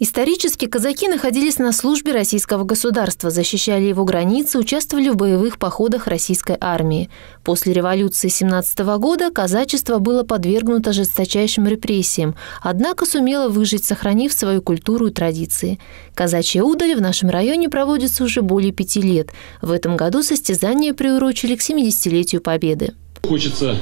Исторически казаки находились на службе российского государства, защищали его границы, участвовали в боевых походах российской армии. После революции 17 года казачество было подвергнуто жесточайшим репрессиям, однако сумело выжить, сохранив свою культуру и традиции. Казачья удаль в нашем районе проводится уже более пяти лет. В этом году состязания приурочили к 70-летию Победы. Хочется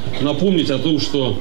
напомнить о том, что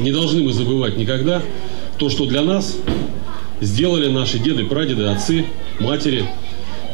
не должны мы забывать никогда то, что для нас сделали наши деды, прадеды, отцы, матери.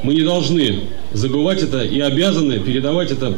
Мы не должны забывать это и обязаны передавать это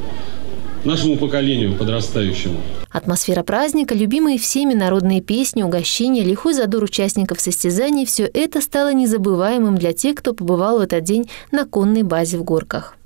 нашему поколению подрастающему. Атмосфера праздника, любимые всеми народные песни, угощения, лихой задор участников состязаний – все это стало незабываемым для тех, кто побывал в этот день на конной базе в Горках.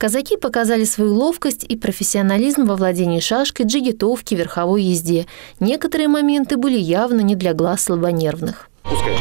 Казаки показали свою ловкость и профессионализм во владении шашкой, джигитовке, верховой езде. Некоторые моменты были явно не для глаз слабонервных. Пускай.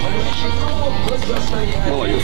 Молодец.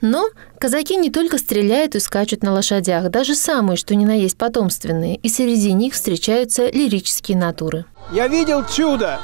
Но казаки не только стреляют и скачут на лошадях, даже самые, что ни на есть потомственные, и среди них встречаются лирические натуры. Я видел чудо,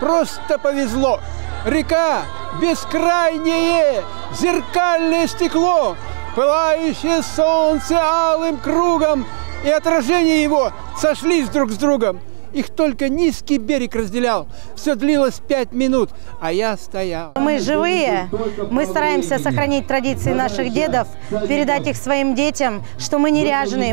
просто повезло. Река бескрайнее, зеркальное стекло, пылающее солнце алым кругом и отражение его сошлись друг с другом. Их только низкий берег разделял. Все длилось пять минут, а я стоял. Мы живые, мы стараемся сохранить традиции наших дедов, передать их своим детям, что мы не ряженые,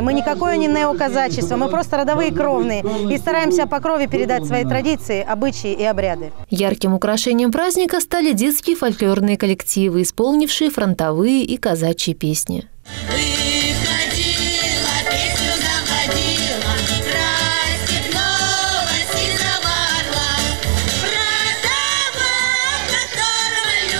мы никакое не неоказачество, мы просто родовые кровные. И стараемся по крови передать свои традиции, обычаи и обряды. Ярким украшением праздника стали детские фольклорные коллективы, исполнившие фронтовые и казачьи песни.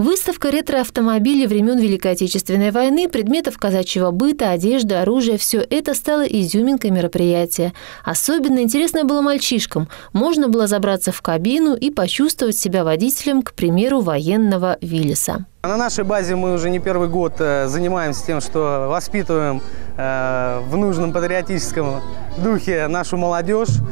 Выставка ретро-автомобилей времен Великой Отечественной войны, предметов казачьего быта, одежды, оружия – все это стало изюминкой мероприятия. Особенно интересно было мальчишкам. Можно было забраться в кабину и почувствовать себя водителем, к примеру, военного Виллиса. На нашей базе мы уже не первый год э, занимаемся тем, что воспитываем э, в нужном патриотическом духе нашу молодежь.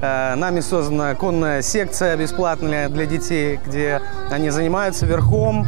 Э, нами создана конная секция бесплатная для детей, где они занимаются верхом,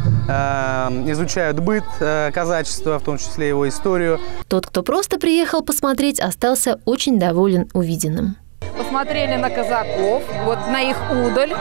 изучают быт казачества, в том числе его историю. Тот, кто просто приехал посмотреть, остался очень доволен увиденным. Посмотрели на казаков, вот на их удаль,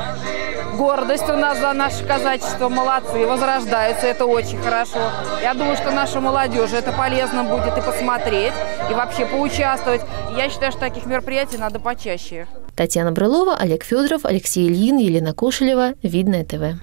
гордость у нас за наше казачество. Молодцы, возрождаются, это очень хорошо. Я думаю, что наша молодежь это полезно будет и посмотреть, и вообще поучаствовать. Я считаю, что таких мероприятий надо почаще. Татьяна Брылова, Олег Федоров, Алексей Ильин, Елена Кошелева. Видное ТВ.